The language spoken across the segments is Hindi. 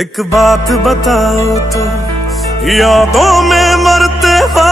एक बात बताओ तो यादों में मरते हो।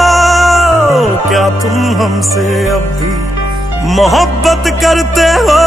क्या तुम हमसे अब भी मोहब्बत करते हो?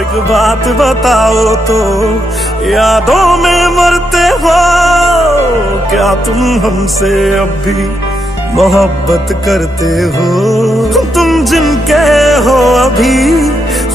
एक बात बताओ तो यादों में मरते हो। क्या तुम हमसे अब भी मोहब्बत करते हो? तुम जिनके हो अभी,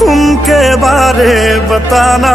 उनके बारे बताना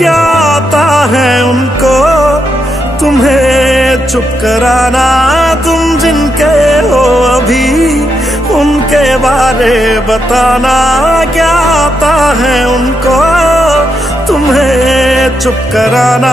क्या आता है उनको, तुम्हें चुप कराना तुम जिनके हो अभी, उनके बारे बताना क्या आता है उनको, तुम्हें चुप कराना।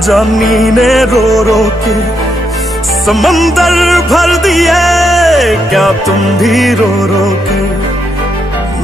जानी ने रो रो के समंदर भर दिए, क्या तुम भी रो रो के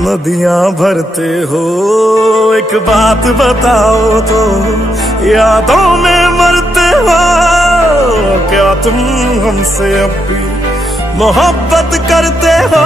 नदियाँ भरते हो। एक बात बताओ तो यादों में मरते हो। क्या तुम हमसे अब भी मोहब्बत करते हो?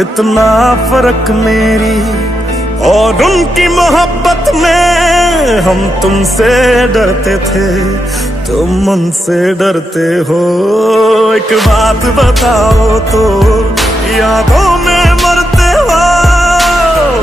इतना फ़र्क मेरी और उनकी मोहब्बत में हम तुमसे डरते थे, तुम उनसे डरते हो। एक बात बताओ तो यादों में मरते हो,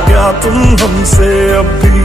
क्या तुम हमसे अब भी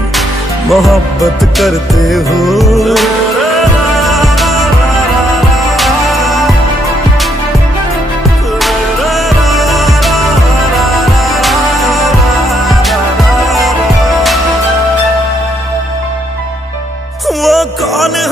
मोहब्बत करते हो?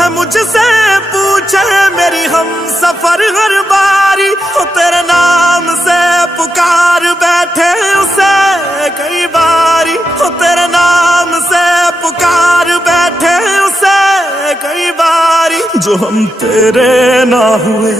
मुझसे पूछे, मेरी हम सफ़र हर बारी। वो तेरे नाम से पुकार बैठे उसे कई बारी। वो तेरे नाम से पुकार बैठे उसे कई बारी। जो हम तेरे ना हुए,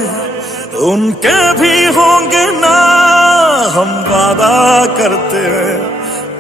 उनके भी होंगे ना। हम वादा करते हैं,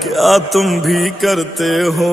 क्या तुम भी करते हो?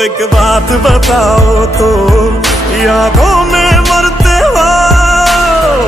एक बात बताओ तो। यादों में मरते हो।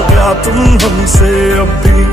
क्या तुम हमसे अब भी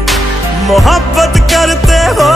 मोहब्बत करते हो?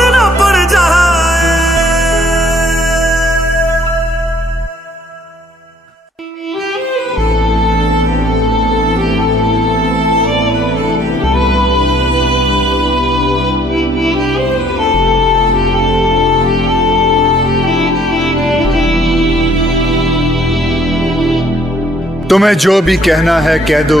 तुम्हें जो भी कहना है कह दो।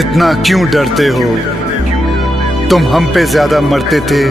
इतना क्यों डरते हो? तुम हम पे ज़्यादा मरते थे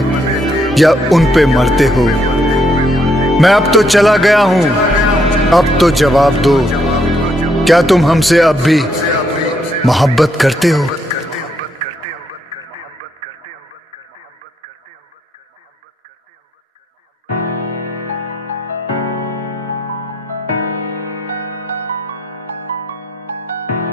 या उन पे मरते हो? मैं अब तो चला गया हूँ। अब तो जवाब दो। क्या तुम हमसे अब भी मोहब्बत करते हो?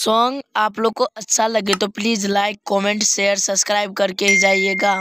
सॉन्ग आप लोग को अच्छा लगे तो please like comment share subscribe करके जाइएगा।